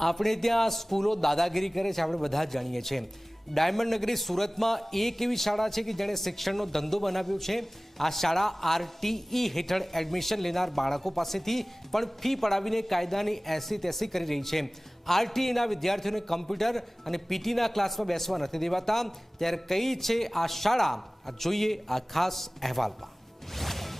આપણે ત્યાં સ્કૂલો દાદાગીરી કરે છે, આપણે બધા જ જાણીએ છીએ. ડાયમંડ નગરી સુરતમાં એક એવી શાળા છે કે જેણે શિક્ષણનો ધંધો બનાવ્યો છે. આ શાળા આરટીઈ હેઠળ એડમિશન લેનાર બાળકો પાસેથી પણ ફી પડાવીને કાયદાની એસી તેસી કરી રહી છે. આરટીઈના વિદ્યાર્થીઓને કમ્પ્યુટર અને પીટીના ક્લાસમાં બેસવા નથી દેવાતા. ત્યારે કઈ છે આ શાળા? જોઈએ આ ખાસ અહેવાલમાં.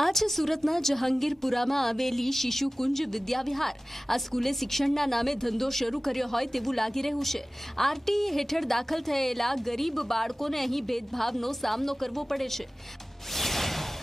આ છે સુરતના જહાંગીરપુરામાં આવેલી શિશુકુંજ વિદ્યાવિહાર. આ સ્કૂલે શિક્ષણના નામે ધંધો શરૂ કર્યો હોય તેવું લાગી રહ્યું છે. આરટી હેઠળ દાખલ થયેલા ગરીબ બાળકોને અહીં ભેદભાવનો સામનો કરવો પડે છે.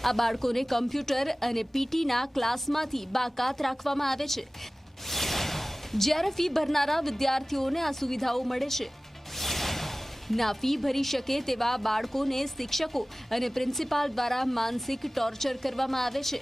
આ બાળકોને કમ્પ્યુટર અને પીટીના ક્લાસમાંથી બાકાત રાખવામાં આવે છે. જ્યારે ફી ભરનારા વિદ્યાર્થીઓને આ સુવિધાઓ મળે છે. ના ફી ભરી શકે તેવા બાળકોને શિક્ષકો અને પ્રિન્સિપાલ દ્વારા માનસિક ટોર્ચર કરવામાં આવે છે.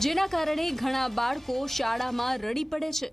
જેના કારણે ઘણા બાળકો શાળામાં રડી પડે છે.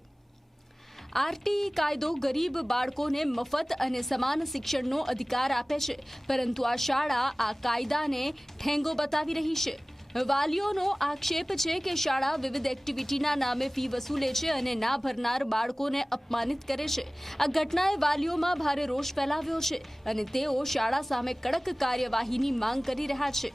આરટીઈ કાયદો ગરીબ બાળકોને મફત અને સમાન શિક્ષણનો અધિકાર આપે છે, પરંતુ આ શાળા આ કાયદાને ઠેંગો બતાવી રહી છે. વાલીઓનો આક્ષેપ છે કે શાળા વિવિધ એક્ટિવિટીના નામે ફી વસૂલે છે અને ના ભરનાર બાળકોને અપમાનિત કરે છે. આ ઘટનાએ વાલીઓમાં ભારે રોષ ફેલાવ્યો છે અને તેઓ શાળા સામે કડક કાર્યવાહીની માંગ કરી રહ્યા છે.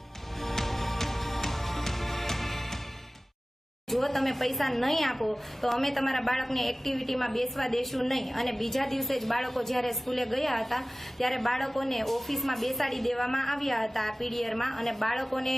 જો તમે પૈસા નહીં આપો, તો અમે તમારા બાળકને એક્ટિવિટીમાં બેસવા દેશું નહીં. અને બીજા દિવસે જ બાળકો જ્યારે સ્કૂલે ગયા હતા, ત્યારે બાળકોને ઓફિસમાં બેસાડી દેવામાં આવ્યા હતા આ પીડીયરમાં અને બાળકોને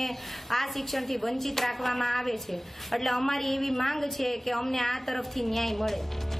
આ શિક્ષણથી વંચિત રાખવામાં આવે છે. એટલે અમારી એવી માંગ છે કે અમને આ તરફથી ન્યાય મળે.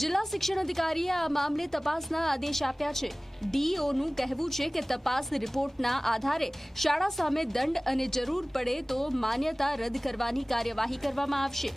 જિલ્લા શિક્ષણ અધિકારીએ આ મામલે તપાસના આદેશ આપ્યા છે. ડીઈઓનું કહેવું છે કે તપાસ રિપોર્ટના આધારે શાળા સામે દંડ અને જરૂર પડે તો માન્યતા રદ કરવાની કાર્યવાહી કરવામાં આવશે.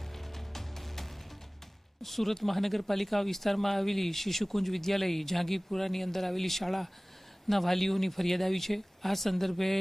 સુરત મહાનગરપાલિકા વિસ્તારમાં આવેલી શિશુકુંજ વિદ્યાલય જાંગીપુરાની અંદર આવેલી શાળાના વાલીઓની ફરિયાદ આવી છે. આ સંદર્ભે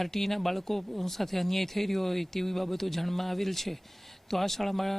આરટીઈના બાળકો સાથે અન્યાય થઈ રહ્યો હોય તેવી બાબતો જાણમાં આવેલ છે. તો આ શાળામાં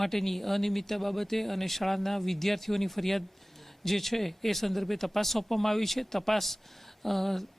માટેની અનિયમિતતા બાબતે અને શાળાના વિદ્યાર્થીઓની ફરિયાદ જે છે એ સંદર્ભે તપાસ સોંપવામાં આવી છે. તપાસ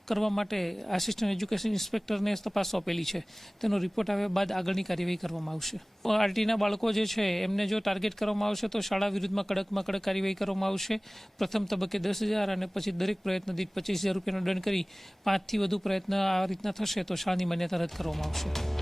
કરવા માટે આસિસ્ટન્ટ એજ્યુકેશન ઇન્સ્પેક્ટરને તપાસ સોંપેલી છે. તેનો રિપોર્ટ આવ્યા બાદ આગળની કાર્યવાહી કરવામાં આવશે. આરટીના બાળકો જે છે, એમને જો ટાર્ગેટ કરવામાં આવશે તો શાળા વિરુદ્ધમાં કડકમાં કડક કાર્યવાહી કરવામાં આવશે. પ્રથમ તબક્કે દસ હજાર અને પછી દરેક પ્રયત્ન દીઠ પચીસ હજાર રૂપિયાનો દંડ કરી પાંચથી વધુ પ્રયત્ન આ રીતના થશે તો શાળાની માન્યતા રદ કરવામાં આવશે.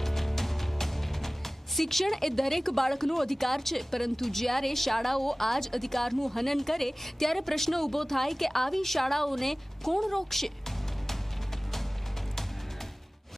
શિક્ષણ એ દરેક બાળકનો અધિકાર છે, પરંતુ જ્યારે શાળાઓ આ જ અધિકારનું હનન કરે, ત્યારે પ્રશ્ન ઊભો થાય કે આવી શાળાઓને કોણ રોકશે?